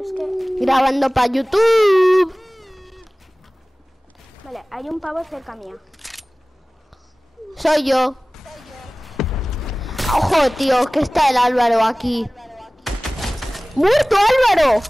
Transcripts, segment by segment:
Es que... Grabando para YouTube. Vale, hay un pavo cerca mía. Soy yo. Ojo, tío, que está el Álvaro aquí. ¡Muerto Álvaro!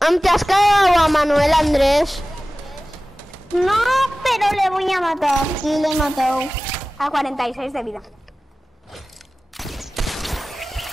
Antes has cagado a Manuel Andrés. No, pero le voy a matar. Sí, le he matado. A 46 de vida.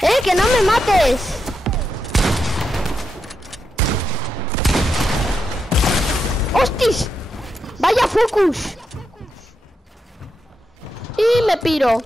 ¡Eh, que no me mates! ¡Hostis! ¡Vaya focus! Y me piro.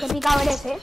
Qué picado eres, ¿eh?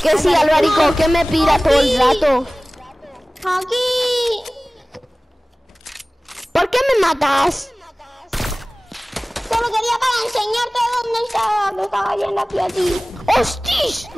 Que sí, Alvarico, que me pira todo el rato. Aquí. ¿Por qué me matas? Solo quería para enseñarte dónde estaba, que estaba yendo aquí a ti. ¡Hostis!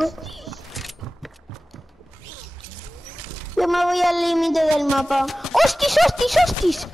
Yo me voy al límite del mapa. ¡Hostis, hostis, hostis!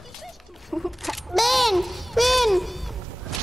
Ven, ven.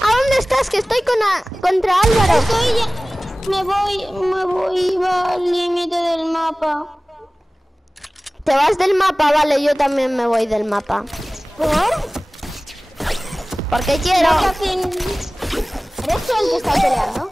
¿A dónde estás? Que estoy con a- contra Álvaro. Estoy ya- Me voy, me voy al límite del mapa. Te vas del mapa, vale, yo también me voy del mapa. ¿Por? Porque quiero. No, ¿Eres el que está peleando?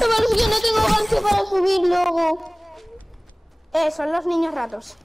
No, pero es que no tengo gancho para subir luego. Eh, son los niños ratos.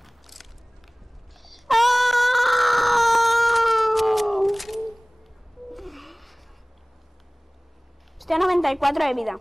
Estoy a 94 de vida.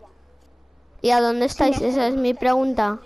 ¿Y a dónde estáis? Esa es mi pregunta.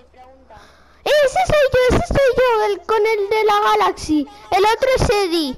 ¡Eh, ese soy yo, el, con el de la Galaxy. El otro es Eddie.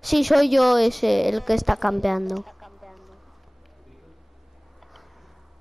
Sí, soy yo ese, el que está campeando.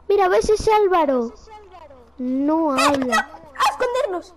Mira, ¿ves ese Álvaro? No habla. ¡A escondernos!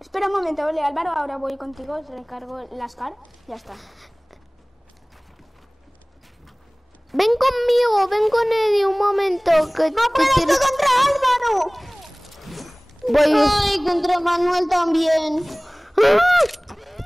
Espera un momento, vale, Álvaro, ahora voy contigo, recargo las car, ya está. Ven conmigo, ven con Eddie un momento. Que ¡No te puedo quiero- estoy contra Álvaro! Voy. Ay, contra Manuel también. ¡Ah!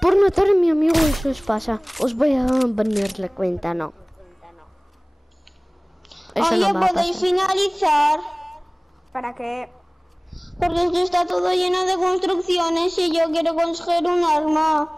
Por matar a mi amigo eso os pasa. Os voy a venir la cuenta, no. Eso Oye, no podéis finalizar. Para que... Porque es que está todo lleno de construcciones y yo quiero coger un arma.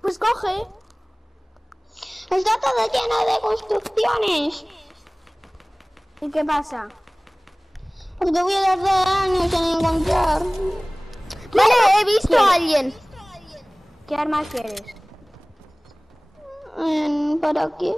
Pues coge. Está todo lleno de construcciones. ¿Y qué pasa? Porque voy a tardar años en encontrar. Vale, he visto a alguien. ¿Qué arma quieres? Mm, ¿Para qué?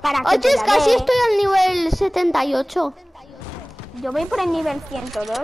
Para que Oye, es casi estoy al nivel 78. Yo voy por el nivel 102.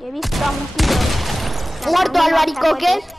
Y he visto a un tío. Muerto Albaricoque.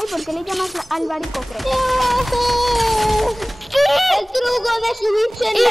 Ay, ¿por qué le llamas albaricoque? El truco de subirse en la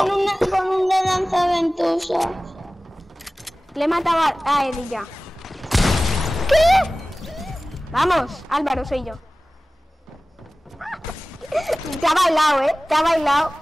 con una, con una lanza ventosa. Le he matado a, Eddie ya. ¿Qué? Vamos, Álvaro, soy yo. Te ha bailado, ¿eh? Te ha bailado.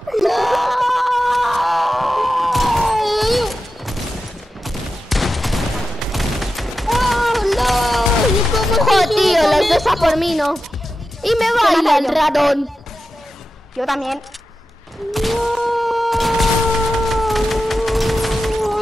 Ojo, tío, los dos a por mí, ¿no? Y me baila el ratón. Yo también.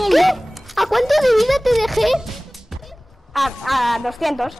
¿Qué? ¿A cuánto de vida te dejé? A, a 200.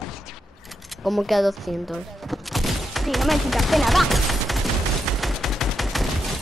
Como que a 200. Sí, no me quitaste nada.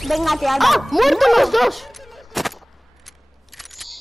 Véngate, ¡Ah! Álvaro. ¡Muertos los dos!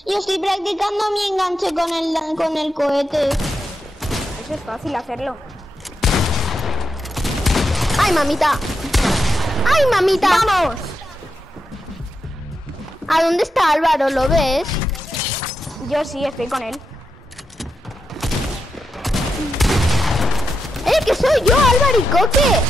Yo estoy practicando mi enganche con el, con el cohete. Es fácil hacerlo. ¡Ay, mamita! ¡Ay, mamita! ¡Vamos! ¿A dónde está Álvaro? ¿Lo ves? Yo sí, estoy con él. ¡Eh, que soy yo, Albaricoque!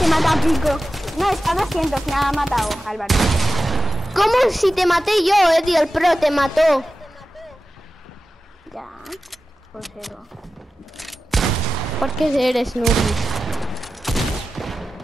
Te mata a Pico. No, está a 200, me ha matado, Álvaro. ¿Cómo si te maté yo, Eddie? El pro te mató. Ya. Pues eso. ¿Por qué eres Nuri?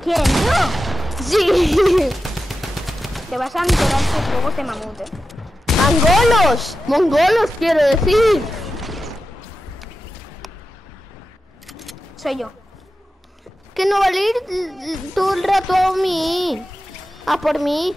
¿Quién? ¡No! Sí. te vas a enterar tus juegos de mamut, ¿eh? ¡Angolos! ¡Mongolos quiero decir! Soy yo. Que no vale ir todo el rato a mí. A por mí.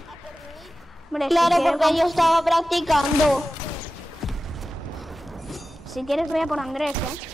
Hombre, Claro, si quieres, porque yo estaba practicando. si quieres voy a por Andrés, ¿eh?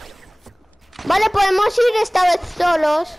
Vale, podemos ir esta vez solos.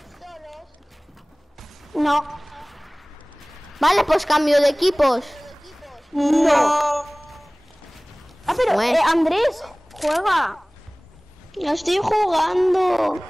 No. Vale, pues cambio de equipos. No. Ah, pero Bueno. eh, Andrés, juega. No estoy jugando.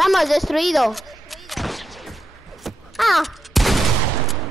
Vamos, destruido. Ah.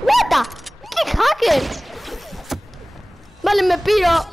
What the? ¡Qué hacker! Vale, me piro.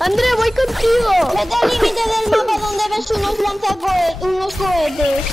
André, voy contigo. Vete al límite del mapa donde ves unos lanzacohetes, unos cohetes.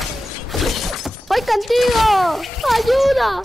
Voy contigo. Ayuda.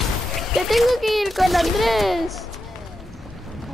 Que tengo que ir con Andrés.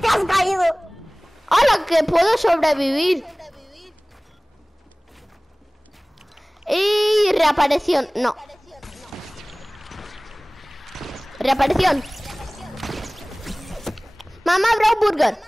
¡Te has caído! ¡Hala, que puedo sobrevivir! Y reaparición, no. Reaparición. Mamá, Brown Burger.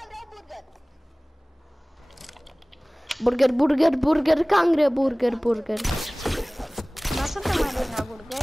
Burger, burger, burger, cangre, burger, burger. ¿Vas a tomar una burger?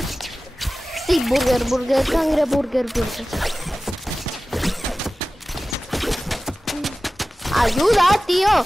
Sí, burger, burger, cangre, burger, burger. Ayuda, tío.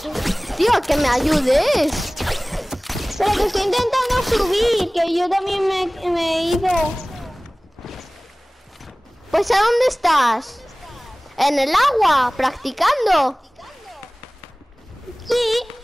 Tío, que me ayudes. Pero que estoy intentando subir, que yo también me, he ido. Pues ¿a dónde estás? En el agua, practicando. Sí,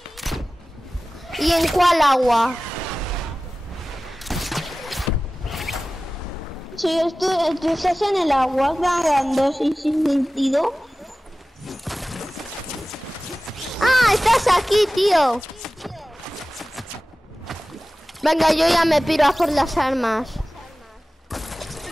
¿Y en cuál agua? sí, tú, estás en el agua nadando sin sentido. Ah, estás aquí, tío. Venga, yo ya me piro a por las armas.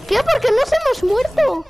¿Qué? ¿Por qué nos hemos muerto?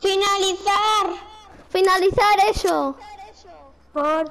Finalizar. Finalizar eso. Por...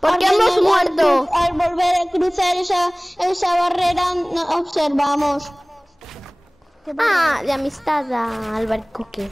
Porque Al hemos muerto. Al volver a cruzar esa, esa barrera, no observamos. Ah, de amistad a Albercoque.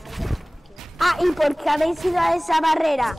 Ah, ¿y por qué habéis ido a esa barrera?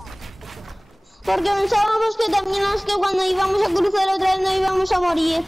Porque pensábamos que también es que cuando íbamos a cruzar otra vez no íbamos a morir.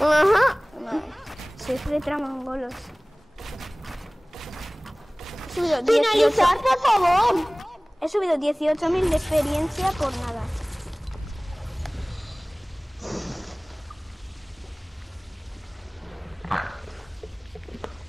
Ajá. Sois. He subido 18 Finalizar, por favor. He subido 18.000 de experiencia por nada.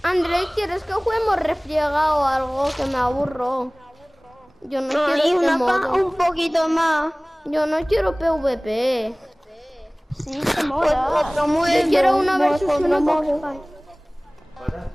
André, ¿quieres que juguemos refriega o algo que me aburro? Yo no quiero este una modo. un poquito más. Yo no quiero PvP. Sí, se mola. modo, Yo quiero una versus modo. Coxfight.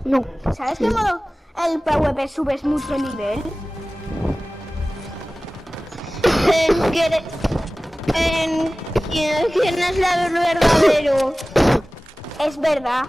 No. ¿Sabes qué modo el PvP subes mucho nivel? En, en quién, es la verdadero. Es verdad.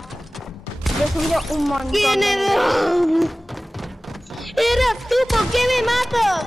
Yo he subido un montón. ¿Quién nivel. Era tú, ¿por qué me matas?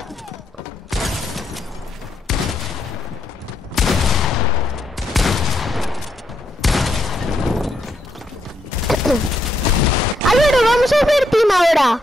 Álvaro, vamos a hacer team ahora.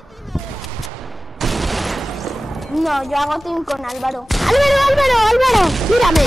No, yo hago team con Álvaro. Álvaro, Álvaro, Álvaro, mírame.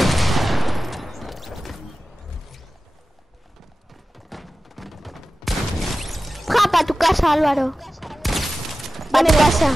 Ja, pa' tu casa, Álvaro. Pa' tu casa.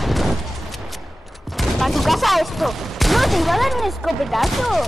¿Para tu casa esto? No, te iba a dar un escopetazo.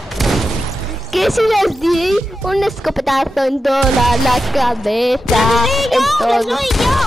Que si les di un escopetazo en toda la cabeza, en todo. soy yo!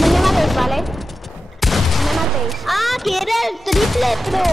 No me matéis, ¿vale? No me matéis. Ah, que era el triple pro.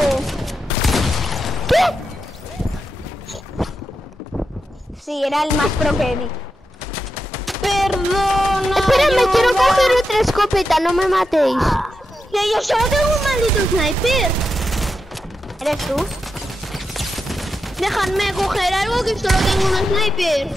¿Qué? Sí, era el más pro que vi. Perdona. Espérame, quiero coger otra escopeta, no me matéis. Que yo solo tengo un maldito sniper. ¿Eres tú? Dejadme coger algo que solo tengo un sniper.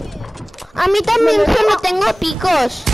A mí también solo tengo picos.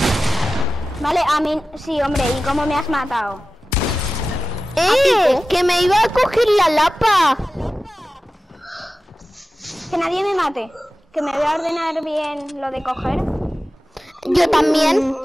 Vale, a mí... Sí, hombre, ¿y cómo me has matado? ¡Eh! Que me iba a coger la lapa. Que nadie me mate. Que me voy a ordenar bien lo de coger. Yo también.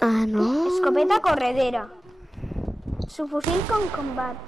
Ah, no. Escopeta corredera. Su fusil con combate.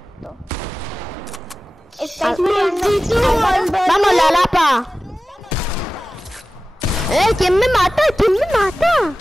Estáis. Álvaro, Vamos, la lapa. Eh, ¿quién me mata? ¿Quién me mata?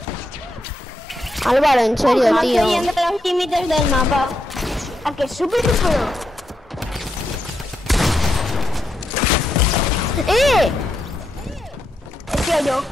Álvaro, en serio, Estoy tío. yendo a los límites del mapa. a que súper pro. ¡Eh! Es que yo.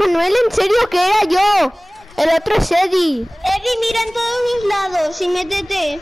Manuel, en serio, que era yo. El otro es Eddie. Eddie, mira en todos los lados y métete.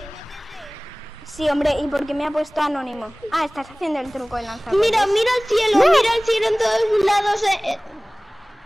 Sí, hombre, ¿y por qué me ha puesto anónimo? Ah, estás haciendo el truco de lanzar. Mira, mira el cielo, mira el cielo en todos los lados. eh, eh,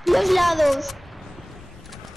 los lados.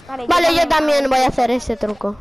Vale, Vale, yo también voy a hacer ese truco.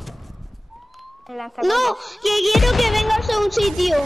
No, que quiero que vengas a un sitio.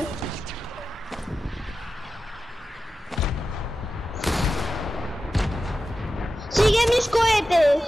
Sigue mis cohetes.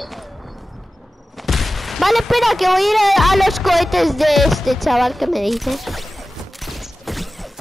Vale, espera, que voy a ir a, a los cohetes de este chaval que me dice.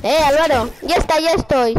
Eh, Álvaro, ya está, ya estoy.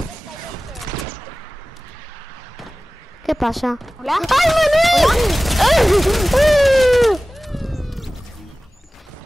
¿Qué pasa? Hola. ¡Ay, Manuel! ¡Ah!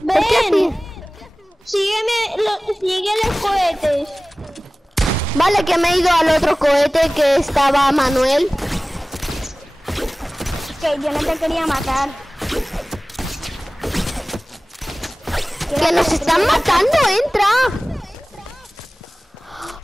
¿Por qué Ven, así? sígueme, lo- sigue los cohetes. Vale, que me he ido al otro cohete que estaba Manuel. Que yo no te quería matar. Que nos están matando, entra.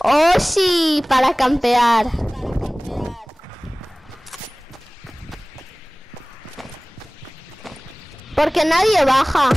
Oh, sí, para campear. Porque nadie baja.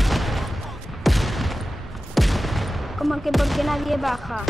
Como que porque nadie baja.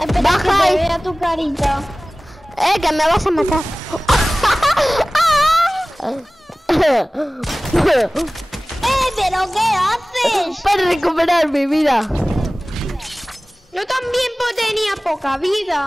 Espera Baja que te y- vea tu carita. Eh, que me vas a matar. ¡Eh, pero qué haces! Para recuperar mi vida. Yo también pues, tenía poca vida.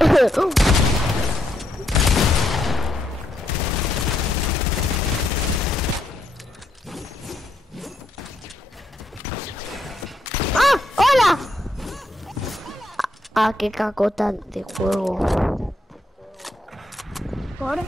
¡Ah! ¡Hola! Ah, qué cacota de juego. ¿Por?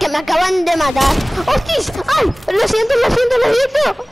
Porque me acaban de matar. ¡Hostis! ¡Ay! Lo siento, lo siento, lo siento.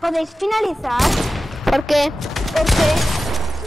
¿Podéis finalizar? ¿Por qué? ¿Por qué?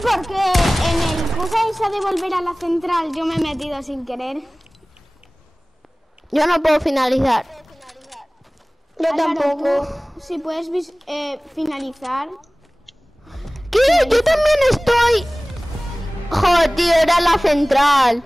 Porque en el cosa esa de volver a la central yo me he metido sin querer. Yo no puedo finalizar. Yo Álvaro, tampoco. tú, Si puedes eh, finalizar. ¿Qué? Yo también estoy. Joder, tío, era la central.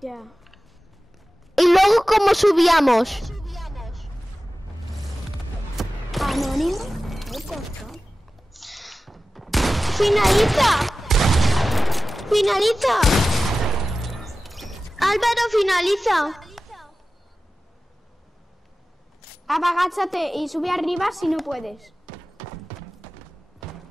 Ya. Y luego, ¿cómo subíamos? Anónimo. Finaliza. Finaliza. Álvaro, finaliza. Abagáchate y sube arriba si no puedes.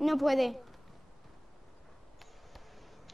No puede.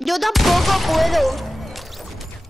Yo tampoco puedo.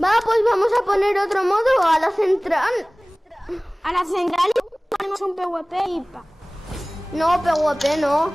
Va, pues vamos a poner otro modo a la central. A la central ponemos un PvP y pa. No, PvP no.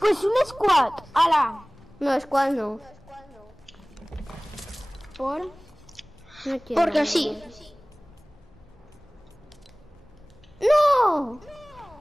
Pues un squad. Ala. No, es cual no. Por. No quiero. Porque sí. ¡No!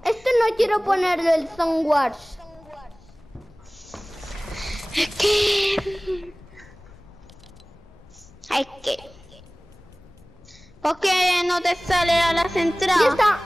Este no quiero poner del Zone Wars. Es que... Es que... ¿Por qué no te sale a la central? Ya está.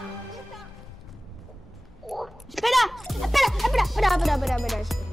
Espera, espera, espera, espera, espera, espera, espera. espera.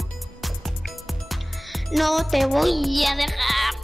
No te voy a dejar.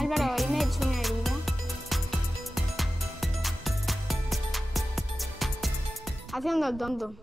Álvaro, hoy me he hecho una herida. Haciendo el tonto.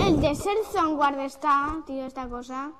El Desert Zone Guard está, tío, esta cosa.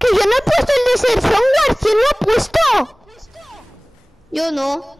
Que yo no he puesto el de ser Zone Wars. ¿Quién lo ha puesto? Yo no.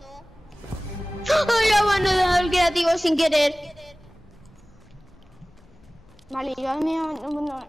Ay, ya van a dar el creativo sin querer. Vale, yo al mío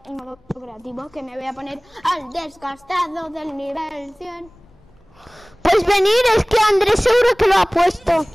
en modo cooperativo que me voy a poner al desgastado del nivel 100. Pues venir, es que Andrés seguro que lo ha puesto.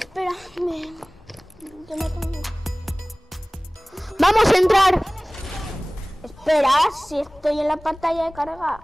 espera, me... Yo me tengo... Vamos a entrar. Espera, si estoy en la pantalla de carga.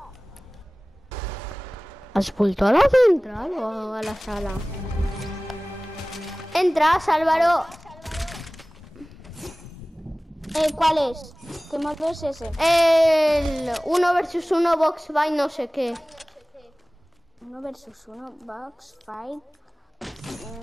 ¿Has vuelto a la central o a la sala? Entras, Álvaro. Eh, ¿Cuál es? ¿Qué modo es ese? El 1 versus 1 box by no sé qué. Uno versus uno, box, fight.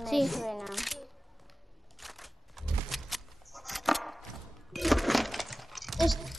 Me Sí. suena.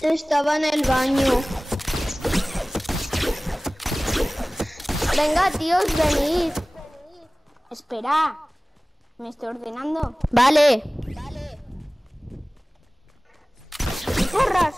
Estaba en el baño. Venga, tíos, venid. Espera. Me estoy ordenando. Vale. ¡Porras!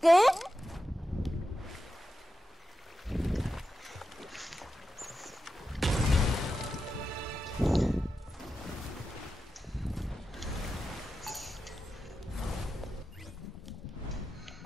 ¿Qué?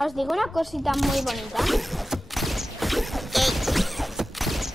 Os digo una cosita muy bonita.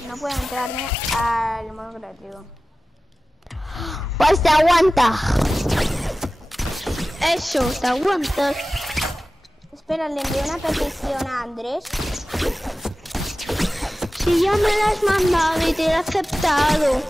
No puedo entrarme al modo creativo. Pues te aguanta. Eso, te aguantas. Espera, le envío una petición a Andrés. Si ya me la has mandado y te la he aceptado.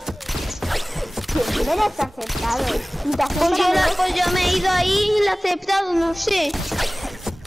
¿Quién me lo has aceptado? Invitación Pues yo, la- pues yo me he ido ahí y la he aceptado, no sé.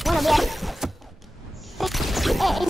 Bueno, voy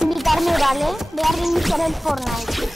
invitarme, ¿vale? Voy a reiniciar el Fortnite.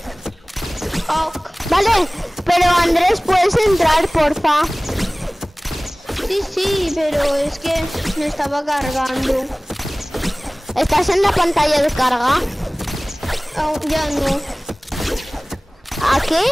Vale, pero Andrés, puedes entrar, porfa. Sí, sí, pero es que me estaba cargando. ¿Estás en la pantalla de carga? Oh, ya no. ¿A qué?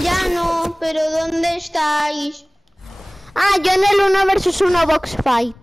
Ya no, pero ¿dónde estáis? Ah, yo en el 1 versus 1 box fight.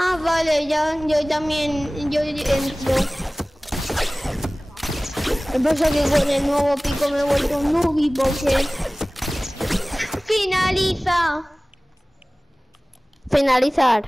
Ah, vale, ya, yo también, yo entro. Lo que pasa que con el nuevo pico me he vuelto un nubi porque... Finaliza. Finalizar.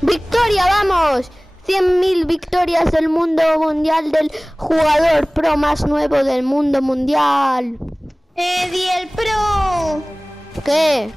¡Victoria, vamos! 100.000 victorias del mundo mundial del jugador pro más nuevo del mundo mundial. Eddie el pro. ¿Qué?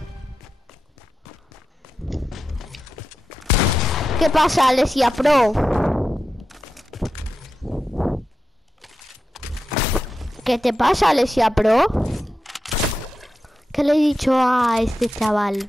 ¿Qué pasa, Alesia Pro? ¿Qué te pasa, Alesia Pro? ¿Qué le he dicho a este chaval?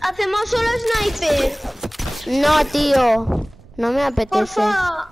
Hacemos solo sniper. No, tío. No me apetece. Porfa.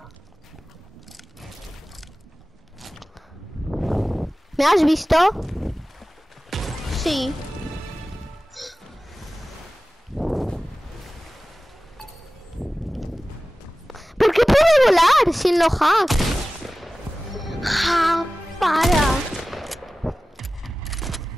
¿Me has visto? Sí. ¿Por qué puedo volar sin los hacks? Ja, para.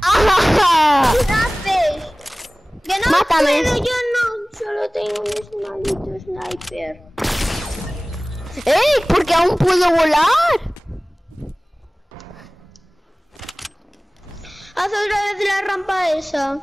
¡Ah! ¿Qué haces? Que no Mátame. puedo, yo no. Solo tengo un maldito sniper. ¡Ey! Porque aún puedo volar. Haz otra vez la rampa esa.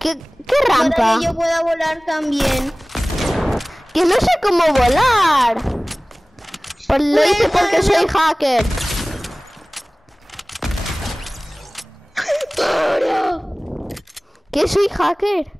¿Qué, qué Para rampa? que yo pueda volar también. Que no sé cómo volar. Pues lo Pues, hice porque soy hacker. Para. ¿Que soy hacker?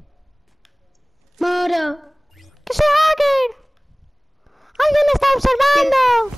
Para. ¡Que soy hacker! ¡Alguien me está observando!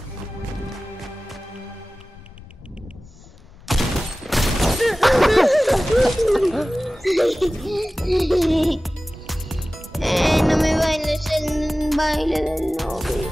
Eh, no me bailes el baile del novio.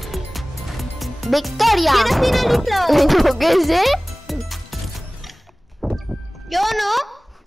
¡Victoria! ¿Quieres finalizar? Qué sé. Yo no.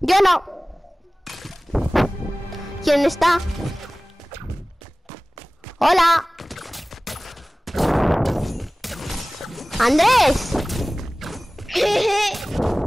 Yo no. ¿Quién está? Hola. Andrés.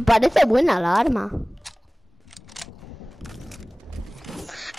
Me parece buena la arma.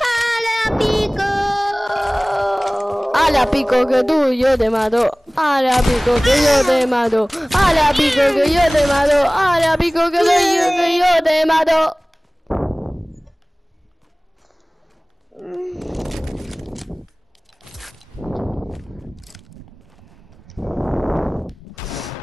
¡A la pico! ¡Hala! Ahora pico que tú yo te mato. Ahora pico que yo te mato. Ahora pico que yo te mato. Ahora pico que, yo, que yo te mato.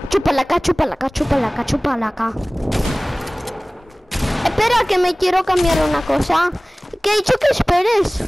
Chupalaca, chupalaca, chupalaca, chupalaca. Espera, que me quiero cambiar una cosa. ¿Qué he dicho que esperes?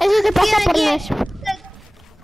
Eso te pasa Quiero, por quiero, Nes.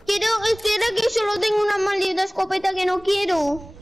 quiero, espera que solo tengo una maldita escopeta que no quiero.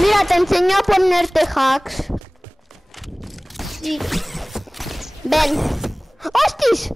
Mira, te enseño a ponerte hacks. Sí. Ven. ¡Hostis!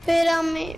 Espérame.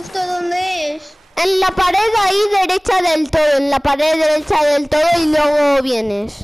¿Justo dónde es? En la pared ahí derecha del todo. En la pared derecha del todo y luego vienes.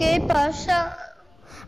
¿Qué pasa?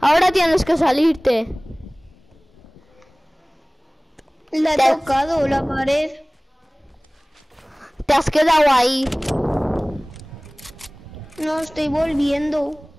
Ahora tienes que salirte. La he tocado la pared. Te has quedado ahí. No estoy volviendo.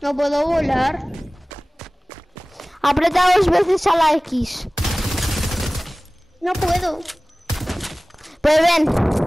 No puedo volar. Aprieta dos veces a la X. No puedo. Pues ven.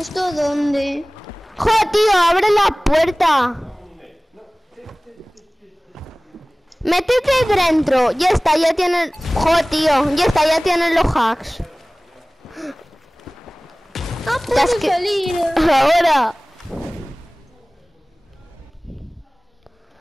¿Justo dónde? ¡Joder, tío! ¡Abre la puerta! Métete dentro. Ya está, ya tienen... ¡Joder, tío! Ya está, ya tienen los hacks. No puedo que- salir. Ahora.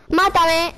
Mátame.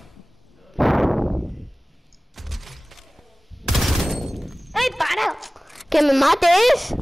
¡Ay, para! Que me mates.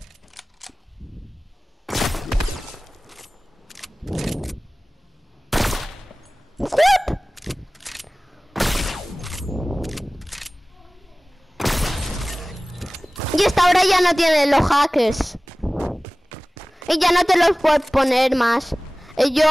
Y esta ahora ya no tiene los hackers. Y ya no te los puedes poner más. Y yo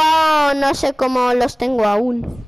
no sé cómo los tengo aún.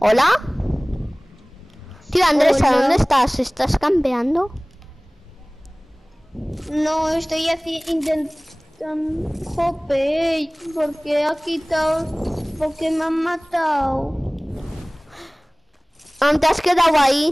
¿Hola? Tío Andrés, ¿a dónde estás? ¿Estás campeando? No, estoy así intentando... Jope, porque ha quitado... Porque me han matado. Te has quedado ahí.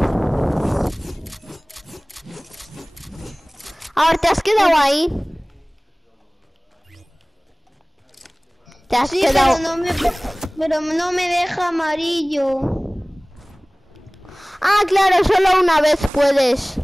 Ahora te has quedado ahí. Te has Sí, quedado. pero no me... Pero no me deja amarillo. Ah, claro, solo una vez puedes.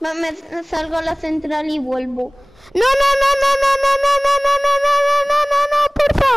Me, salgo a la central y vuelvo. No, no, no, no, no, no, no, no, no, no, no, no, no, no, porfa.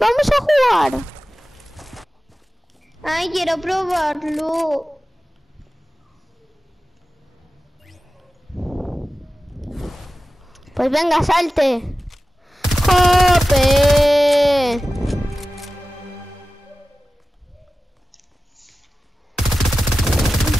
Vamos a jugar. Ay, quiero probarlo. Pues venga, salte. ¡Jope!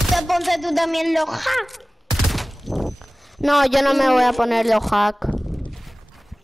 Te ponte tú también hack. No, yo no me voy a poner los hack.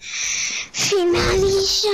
Finaliza.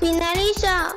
Finaliza.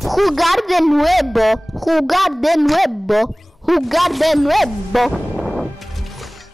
Jugar de nuevo. Jugar de nuevo. Jugar de nuevo.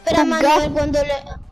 Pero. Manuel cuando le...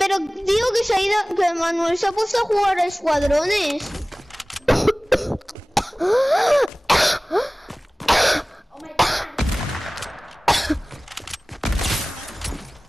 Pero digo que se ha ido, que Manuel se ha puesto a jugar a escuadrones.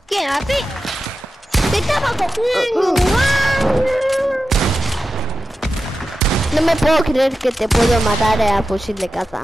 ¿Qué hace? ¿Qué estaba cogiendo? No me puedo creer que te puedo matar a fusil de caza.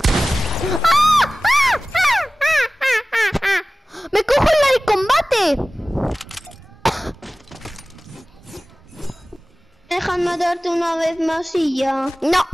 ¡Me cojo el combate! Déjame matarte una vez más y ya. No.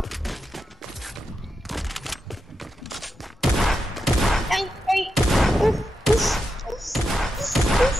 Ay, ay. Uf, uf, uf, uf.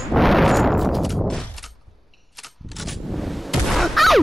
¡Ay!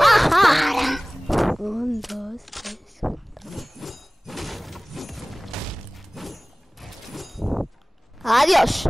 Ajá. Un, dos, tres. Adiós.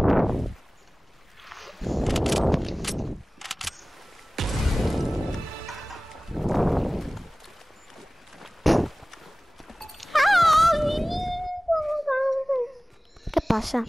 ¿Qué pasa?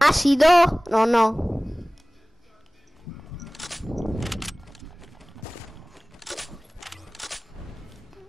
¿Ha sido? No, no.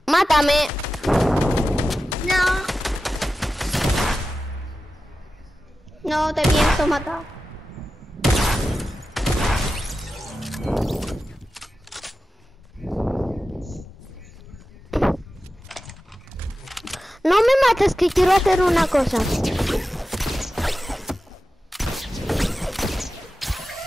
Mátame. No. No, te pienso matar. No me mates, que quiero hacer una cosa.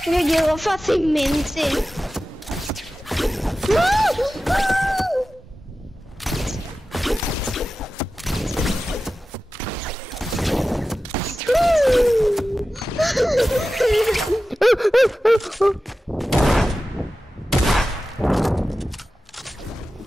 Yo llego fácilmente.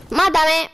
Mátame.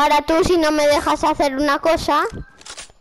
Para tú si no me dejas hacer una cosa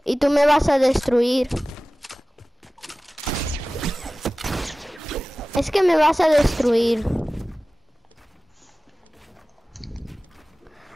y tú me vas a destruir. Es que me vas a destruir.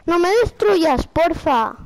No me destruyas, porfa.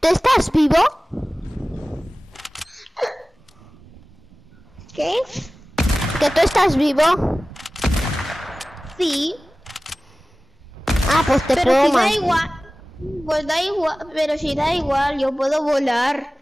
¿Tú estás vivo? ¿Qué? ¿Que tú estás vivo? Sí. Ah, pues te Pero puedo si da igual. Pues da igual. Pero si da igual, yo puedo volar.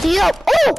Tío, ¡uh!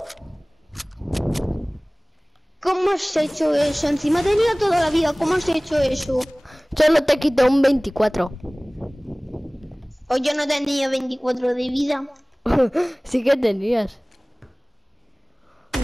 ¿Cómo has hecho eso? Encima tenía toda la vida. ¿Cómo has hecho eso? Solo te quito un 24. O yo no tenía 24 de vida. sí que tenías.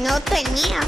No tenía.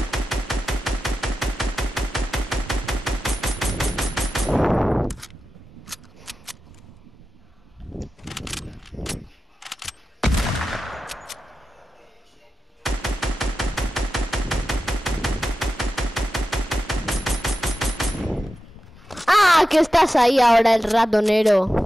Ah, que estás ahí ahora, el ratonero.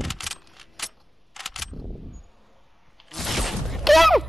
¿Qué?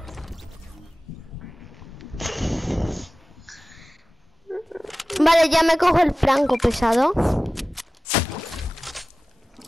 Vale, ya me cojo el franco pesado.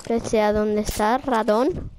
Que sea donde está, ratón.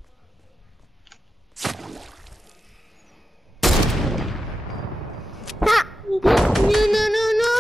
¡Ah! No, no, no, no,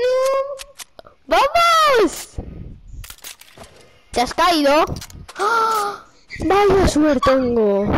no. ¡Vamos! ¿Te has caído? ¡Ah! Vaya suertongo.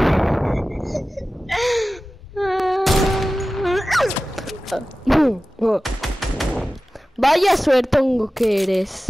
Vaya suertongo que eres.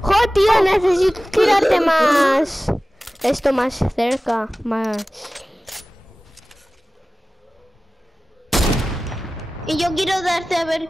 ¡Jo, tío! Necesito tirarte más. Esto más cerca, más. Y yo quiero darte a ver.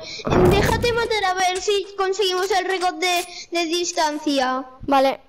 Déjate matar a ver si conseguimos el récord de, de distancia. Vale.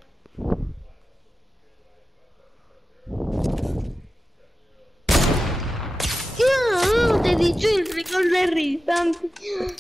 Ah, te he dicho el récord de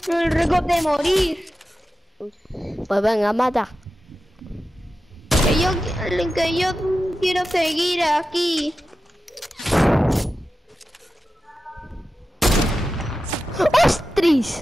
el récord de morir. Pues venga, mata. Que yo, que yo quiero seguir aquí. ¡Ostris!